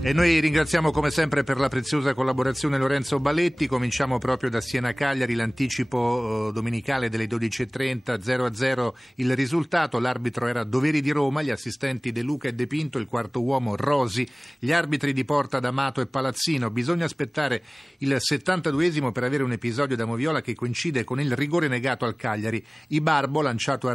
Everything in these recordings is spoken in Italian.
E noi ringraziamo come sempre per la preziosa collaborazione Lorenzo Baletti. Cominciamo proprio da Siena Cagliari, l'anticipo eh, domenicale delle 12.30, 0-0 il risultato. L'arbitro era Doveri di Roma, gli assistenti De Luca e De Pinto, il quarto uomo Rosi, gli arbitri di Porta D'Amato e Palazzino. Bisogna aspettare il 72esimo per avere un episodio da Moviola che coincide con il rigore negato al Cagliari. Ibarbo, lanciato a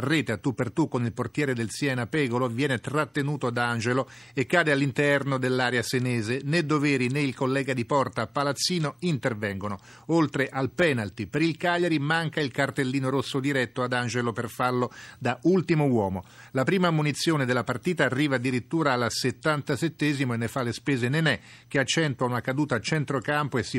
rete a tu per tu con il portiere del Siena Pegolo, viene trattenuto da Angelo e cade all'interno dell'area senese né Doveri né il collega di porta Palazzino intervengono. Oltre al penalty per il Cagliari manca il cartellino rosso diretto ad Angelo per fallo da ultimo uomo. La prima ammunizione della partita arriva addirittura al 77 e ne fa le spese Nenè che accentua una caduta a centrocampo e si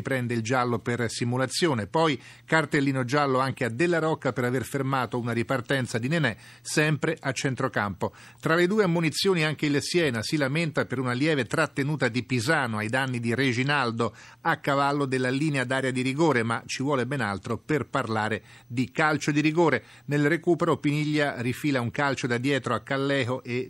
prende il giallo per simulazione. Poi cartellino giallo anche a Della Rocca per aver fermato una ripartenza di Nenè sempre a centrocampo. Tra le due ammunizioni anche il Siena si lamenta per una lieve trattenuta di di Pisano ai danni di Reginaldo a cavallo della linea d'area di rigore, ma ci vuole ben altro per parlare di calcio di rigore. Nel recupero Piniglia rifila un calcio da dietro a Callejo e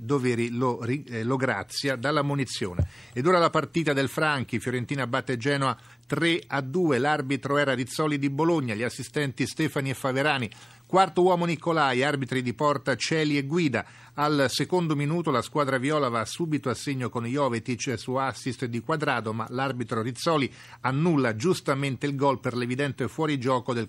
Doveri lo, eh, lo grazia dalla munizione. Ed ora la partita del Franchi, Fiorentina batte Genoa 3 a 2, l'arbitro era Rizzoli di Bologna, gli assistenti Stefani e Faverani. Quarto uomo Nicolai, arbitri di porta Celi e Guida. Al secondo minuto la squadra viola va subito a segno con Jovetic su assist di quadrado, ma l'arbitro Rizzoli annulla giustamente il gol per l'evidente fuorigioco del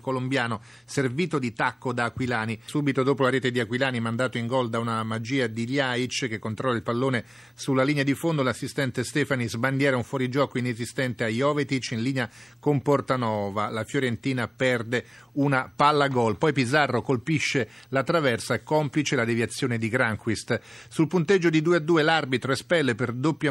colombiano, servito di tacco da Aquilani. Subito dopo la rete di Aquilani, mandato in gol da una magia di Ljajic che controlla il pallone sulla linea di fondo, l'assistente Stefani sbandiera un fuorigioco inesistente a Jovetic in linea con Portanova. La Fiorentina perde una palla gol. Poi Pizarro colpisce la traversa, complice la deviazione di Granquist. Sul punteggio di 2-2 l'arbitro espelle per doppia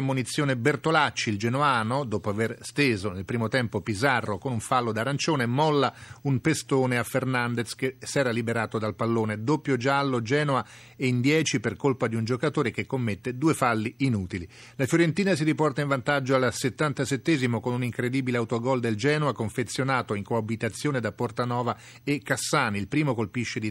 ammonizione Bertolacci, il genoano, dopo aver steso nel primo tempo Pizarro con un fallo d'arancione, molla un pestone a Fernandez che si era liberato dal pallone. Doppio giallo, Genoa e in 10 per colpa di un giocatore che commette due falli inutili. La Fiorentina si riporta in vantaggio al 77 con un incredibile autogol del Genoa confezionato in coabitazione da Portanova e Cassani. Il primo colpisce di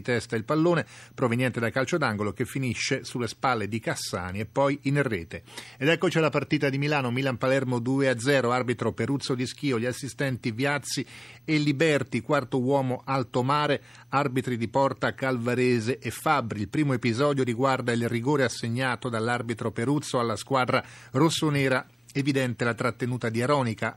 testa il pallone proveniente da calcio d'angolo che finisce sulle spalle di Cassani e poi in rete. Ed eccoci alla partita di Milano, Milan-Palermo 2-0, arbitro Peruzzo di Schio, gli assistenti Viazzi e Liberti, quarto uomo Altomare, arbitri di porta Calvarese e Fabbri. Il primo episodio riguarda il rigore assegnato dall'arbitro Peruzzo alla squadra rossonera Evidente la trattenuta di Aronica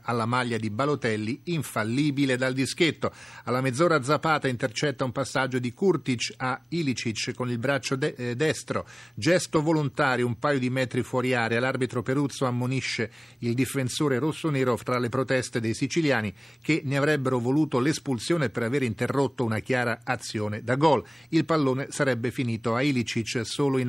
alla maglia di Balotelli, infallibile dal dischetto. Alla mezz'ora Zapata intercetta un passaggio di Kurtic a Ilicic con il braccio de- eh, destro. Gesto volontario un paio di metri fuori area. L'arbitro Peruzzo ammonisce il difensore rossonero fra le proteste dei siciliani che ne avrebbero voluto l'espulsione per aver interrotto una chiara azione da gol. Il pallone sarebbe finito a Ilicic solo in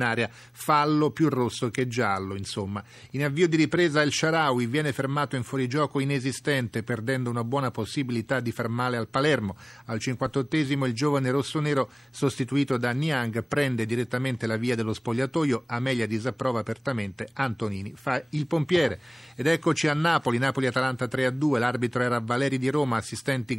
area. Fallo più rosso che giallo, insomma. In avvio di ripresa il Sharawi viene fermato in fuorigioco inesistente, perdendo una buona possibilità di far male al Palermo. Al 58esimo il giovane rossonero, sostituito da Niang, prende direttamente la via dello spogliatoio. Amelia disapprova apertamente. Antonini fa il pompiere. Ed eccoci a Napoli, Napoli-Atalanta 3-2. L'arbitro era Valeri di Roma, assistenti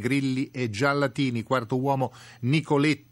Grilli e Giallatini. Quarto uomo Nicoletti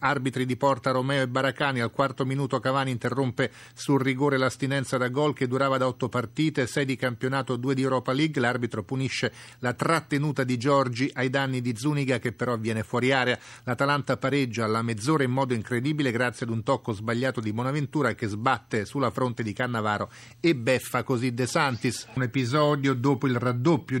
arbitri di porta Romeo e Baracani. Al quarto minuto Cavani interrompe sul rigore l'astinenza da gol che durava da otto partite, sei di campionato, due di Europa League. L'arbitro punisce la trattenuta di Giorgi ai danni di Zuniga che però viene fuori area. L'Atalanta pareggia alla mezz'ora in modo incredibile grazie ad un tocco sbagliato di Bonaventura che sbatte sulla fronte di Cannavaro e beffa così De Santis. Un episodio dopo il raddoppio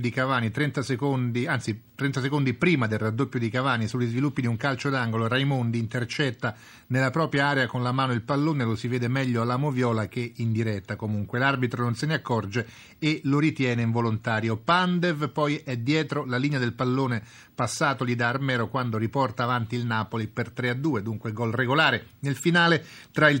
di Cavani, 30 secondi, anzi 30 secondi prima del raddoppio di Cavani sugli sviluppi di un calcio d'angolo, Raimondi intercetta nella propria area con la mano il pallone, lo si vede meglio alla moviola che in diretta comunque. L'arbitro non se ne accorge e lo ritiene involontario. Pandev poi è dietro la linea del pallone passatogli da Armero quando riporta avanti il Napoli per 3-2, dunque gol regolare. Nel finale, tra il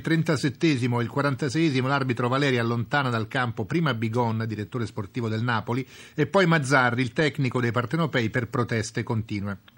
37 e il 46 l'arbitro Valeri allontana dal campo prima Bigon, direttore sportivo del Napoli, e poi Mazzarri, il tecnico dei partenopei, per proteste continue.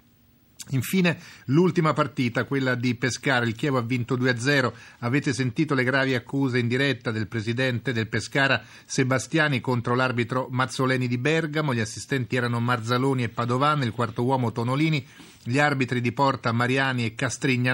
Infine l'ultima partita, quella di Pescara, il Chievo ha vinto 2-0, avete sentito le gravi accuse in diretta del presidente del Pescara Sebastiani contro l'arbitro Mazzoleni di Bergamo, gli assistenti erano Marzaloni e Padovan, il quarto uomo Tonolini, gli arbitri di porta Mariani e Castrigna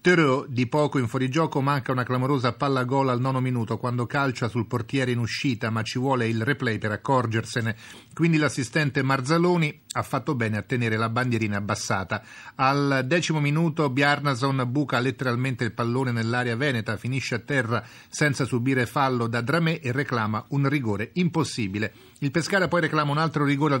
Terò di poco in fuorigioco manca una clamorosa palla gol al nono minuto quando calcia sul portiere in uscita ma ci vuole il replay per accorgersene. Quindi l'assistente Marzaloni ha fatto bene a tenere la bandierina abbassata. Al decimo minuto Bjarnason buca letteralmente il pallone nell'area veneta, finisce a terra senza subire fallo da Dramé e reclama un rigore impossibile. Il Pescara poi reclama un altro rigore al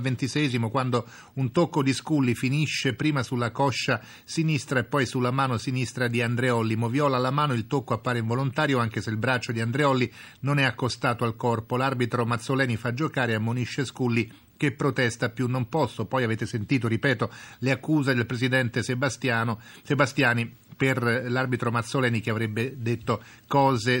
ventisesimo quando un tocco di Sculli finisce prima sulla coscia sinistra e poi sulla mano sinistra di Andreolli. Moviola la mano, il tocco appare involontario anche se il braccio di Andreolli non è accostato al corpo. L'arbitro Mazzoleni fa giocare e ammonisce Sculli che protesta più non posso. Poi avete sentito, ripeto, le accuse del presidente Sebastiano, Sebastiani per l'arbitro Mazzoleni che avrebbe detto cose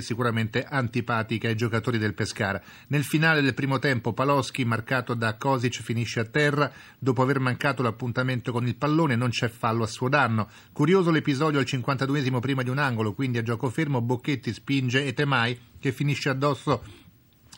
sicuramente antipatiche ai giocatori del Pescara. Nel finale del primo tempo Paloschi, marcato da Kosic, finisce a terra. Dopo aver mancato l'appuntamento con il pallone non c'è fallo a suo danno. Curioso l'episodio al 52esimo prima di un angolo, quindi a gioco fermo Bocchetti spinge e Temai che finisce addosso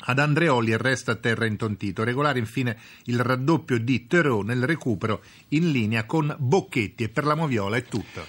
ad Andreoli e resta a terra intontito. Regolare infine il raddoppio di Terò nel recupero in linea con Bocchetti e per la Moviola è tutto.